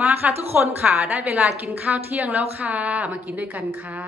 มาค่ะทุกคนค่ะ ได้เวลากินข้าวเที่ยงแล้วค่ะ มากินด้วยกันค่ะ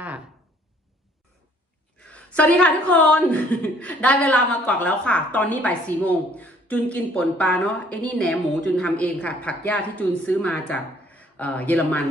สวัสดีค่ะทุกคน ได้เวลามากวักแล้วค่ะ ตอนนี้บ่ายสี่โมงจุนกินป่นปลาเนาะไอ้นี่แหนมหมูจุนทำเองค่ะ ผักหญ้าที่จุนซื้อมาจากเยอรมัน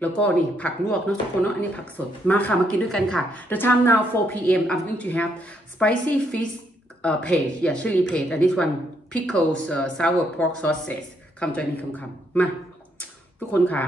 แล้วก็นี่ผักลวกเนาะทุกคนเนาะอันนี้ผักสดมาค่ะมากินด้วยกันค่ะ The time now 4 p.m. I'm going to have spicy fish uh, page yeah chili page and this one pickles uh, sour pork sauces คำจอยนี้คำคำๆมา ทุกคนค่ะ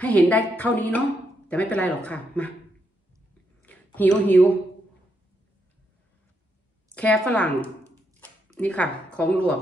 ให้เห็นได้เท่านี้เนาะแต่ไม่เป็นไรหรอกค่ะมาหิวหิวแค่ฝรั่ง นี่ค่ะ ของหลวก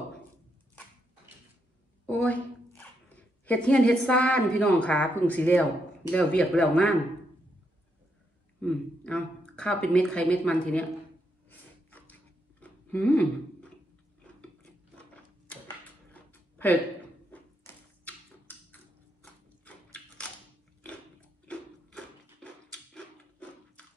โอ้ยเฮ็ดเทียนเฮ็ดซ่านพี่น้องค่ะพึ่งสีแล้วแล้วเวียกแล้วงานอืมเอาข้าวเป็นเม็ดใครเม็ดมันทีเนี้ยอืมเผ็ด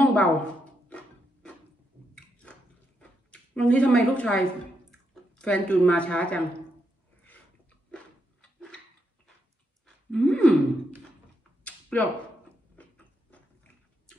ม่วงเบา วันนี้ทำไมลูกชาย แฟนจูนมาช้าจัง อืมเปรี้ยว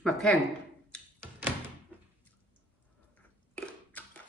หมักแข้ง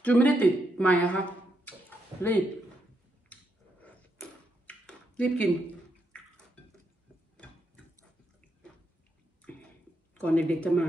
จูนไม่ได้ติดไม้นะคะ รีบ รีบกิน ก่อนเด็กๆจะมา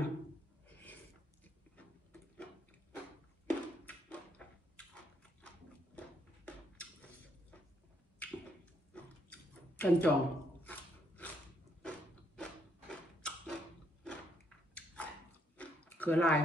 กันจอง เขือลาย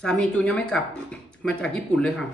สามีจูนยังไม่กลับมาจากญี่ปุ่นเลยค่ะ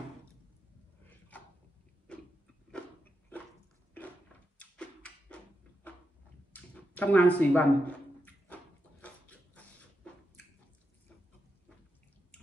ทำงานสี่วัน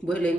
เบื้อเล้ง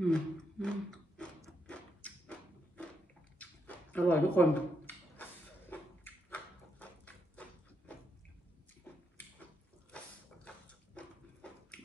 อืมอืมอร่อยทุกคน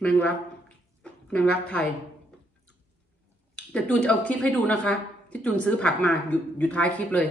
แมงลักแมงลักไทย แต่จูนจะเอาคลิปให้ดูนะคะ ที่จูนซื้อผักมาอยู่อยู่ท้ายคลิปเลย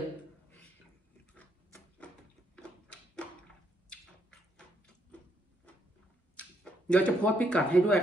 เดี๋ยวจะโพสต์พิกัดให้ด้วย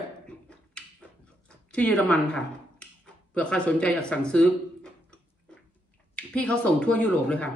ที่เยอรมันค่ะเผื่อใครสนใจอยากสั่งซื้อ พี่เขาส่งทั่วยุโรปเลยค่ะ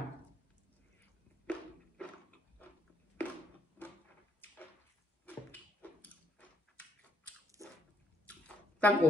ตั้งโอ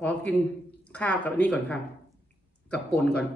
ขอกินข้าวกับนนี้ก่อนค่ะ กับปนก่อน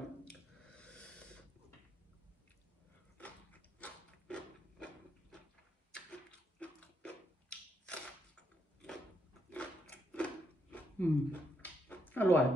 อืม อร่อย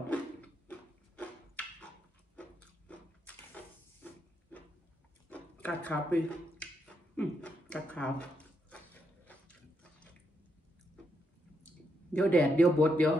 กัดขาวไปกัดขาว เดี๋ยวแดด เดี๋ยวบดเดี๋ยว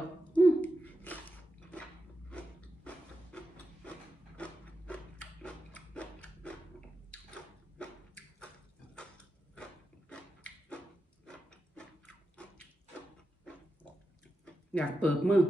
อยากเปิดมือ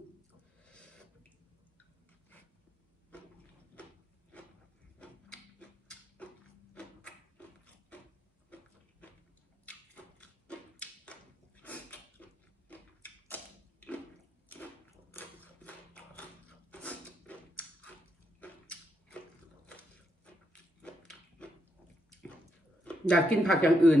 อยากกินผักอย่างอื่น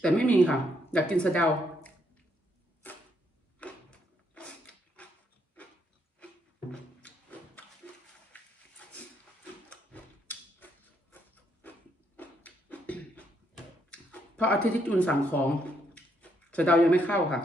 แต่ไม่มีค่ะ อยากกินสะเดา เพราะ อาทิตย์ที่จูนสั่งของสะเดายังไม่เข้าค่ะ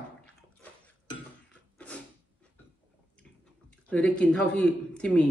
เลยได้กินเท่าที่ที่มี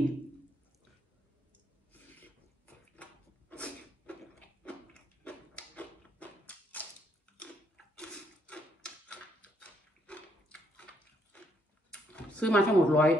ซื้ออมาทั้งหมดร้อย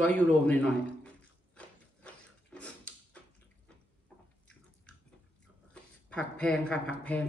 ร้อยยูโรหน่อยๆผักแพงค่ะ ผักแพง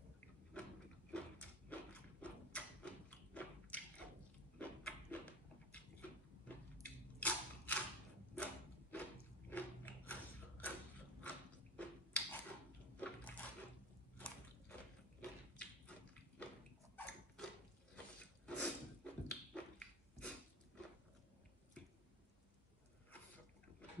อย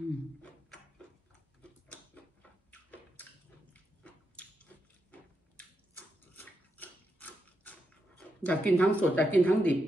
ากกินทั้งสดอยากกินทั้งดิบ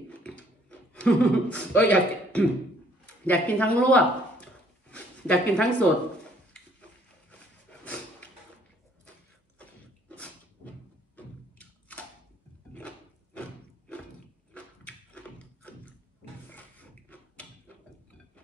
เอออยากอยากกินทั้งลวก อยากกินทั้งสด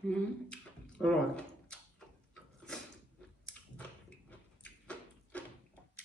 อืมอร่อย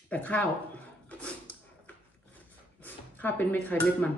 แต่ข้าว ข้าว เป็นเม็ดไข่เม็ดมัน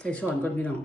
ใส่ช้อนก่อนพี่น้อง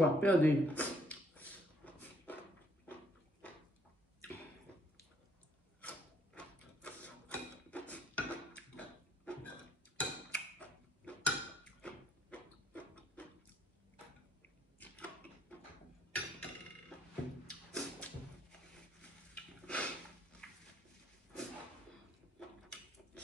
หวานเปรี้ยวดี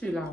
ชื่อเรา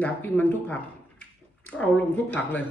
อยากกินมันทุกผัก ก็เอาลงทุกผักเลย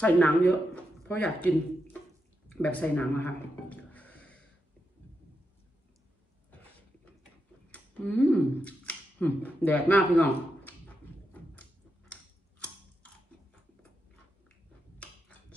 ใส่หนังเยอะ เพราะอยากกินแบบใส่หนังอะค่ะอืมอืมแดดมากพี่น้อง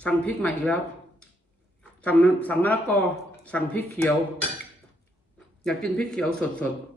สั่งพริกใหม่อีกแล้ว สั่งสั่งมะละกอ สั่งพริกเขียว อยากกินพริกเขียวสดๆ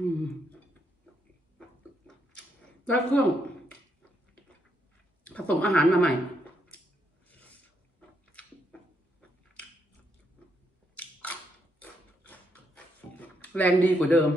อืมแล้วเครื่อง ผสมอาหารมาใหม่ แรงดีกว่าเดิม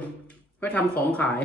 ไว้ทำของขาย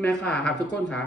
แม่ค่ะครับทุกคนค่ะ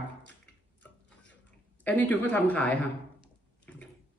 ไอ้นี่จุดก็ทำขายค่ะ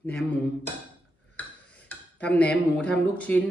แหนมหมูทำแหนมหมูทำลูกชิ้น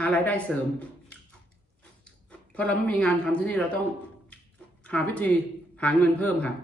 หารายได้เสริม เพราะเราไม่มีงานทำที่นี่เราต้องหาวิธีหาเงินเพิ่มค่ะ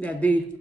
แดดดี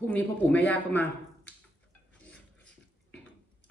พรุ่งนี้พ่อปู่แม่ย่าก็มา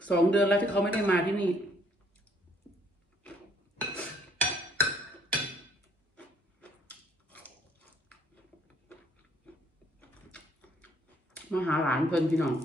สองเดือนแล้วที่เขาไม่ได้มาที่นี่ มาหาหลานเพิ่นพี่น้อง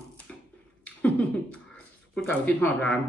ผู้เก่าคิดหอดหลาน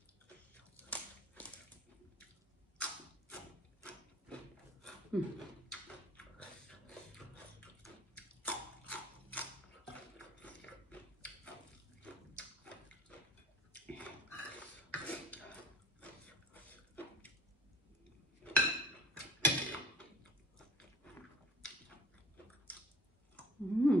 อืม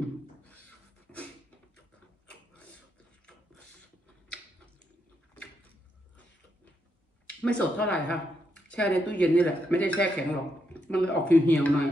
ไม่สดเท่าไหร่ค่ะแช่ในตู้เย็นนี่แหละ ไม่ได้แช่แข็งหรอก มันเลยออกเหี่ยวๆหน่อย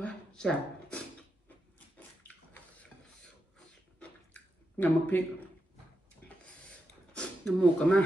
ว้าแซ่บ น้ำมะพริกน้ำหมูกกันมา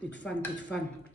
ติดฟันติดฟัน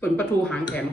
เป็นประตูหางแข็ง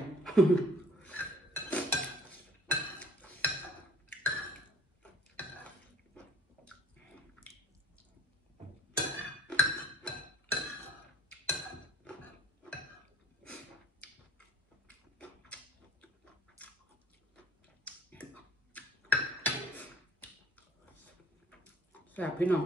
แซ่บพี่น้อง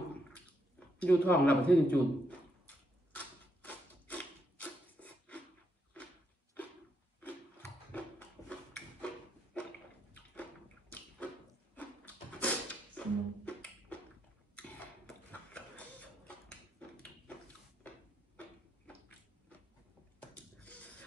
อยู่ท้องเราประเทศจูน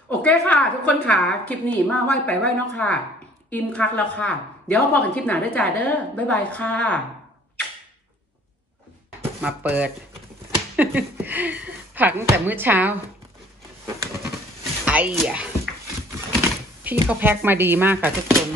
โอเคค่ะ ทุกคนค่ะ คลิปนี้มาไหวไปไหวเนาะค่ะ อิ่มคักแล้วค่ะ เดี๋ยวพอกันคลิปหน้าได้อจ้าเด้อบ๊ายบายค่ะ มาเปิด ผักตั้งแต่มื้อเช้า ไอ้พี่เขาแพ็คมาดีมากค่ะทุกคน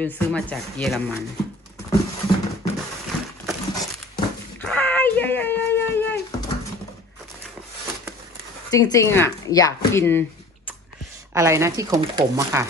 จูนซื้อมาจากเยอรมันยยายยายยายยายยายจริงๆอะ อยากกินอะไรนะที่ขมๆอะค่ะ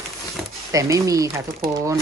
แต่ไม่มีค่ะทุกคน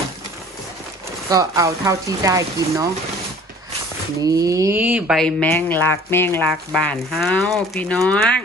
ก็เอาเท่าที่ได้กินเนาะนี่ใบแมงลักแมงลักบานเฮาพี่น้อง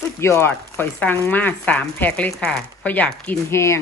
สุดยอดข่อยสั่งมาสามแพ็คเลยค่ะเพราะอยากกินแห้ง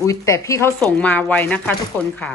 อุ้ยแต่พี่เขาส่งมาไวนะคะ ทุกคนค่ะ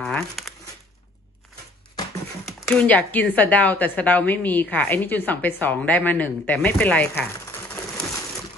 จูนอยากกินสะเดาแต่สะเดาไม่มีค่ะไอ้นี่จูนสั่งไปสองได้มาหนึ่งแต่ไม่เป็นไรค่ะ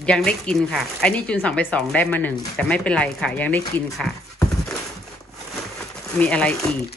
ยังได้กินค่ะไอ้นี่จูนสั่งไปสองได้มาหนึ่งแต่ไม่เป็นไรค่ะ ยังได้กินค่ะ มีอะไรอีก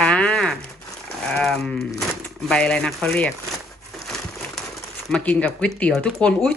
อ่าอืมใบอะไรนะเขาเรียก มากินกับก๋วยเตี๋ยวทุกคนอุ้ย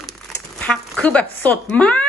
ผักคือแบบสดมาก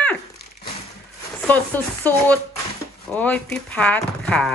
สดสุดๆ โอ้ยพี่พัดขา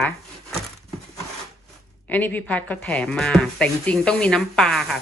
อันนี้พี่พัดเขาแถมมา แต่จริงๆต้องมีน้ำปลาค่ะ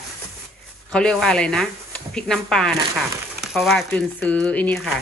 เขาเรียกว่าอะไรนะพริกน้ำปลานะคะ เพราะว่าจุนซื้อไอ้นี่ค่ะ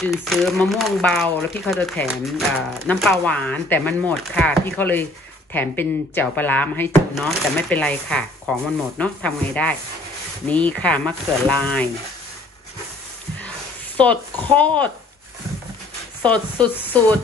จุนซื้อมะม่วงเบา แล้วพี่เขาจะแถมน้ำปลาหวาน แต่มันหมดค่ะ พี่เขาเลยแถมเป็นแจ่วปลาร้ามาให้จูนเนาะแต่ไม่เป็นไรค่ะ ของมันหมดเนาะทำไงได้ นี่ค่ะมะเขือลาย สดโคตร สดสุดสุด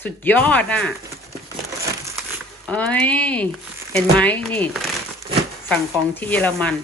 สุดยอดอะเออ้ย เห็นไหมนี่ สั่งของที่เยอรมัน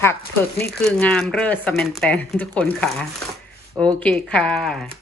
ผักเผือกนี่คืองามเลิศสแมนแตนทุกคนค่ะ โอเคค่ะ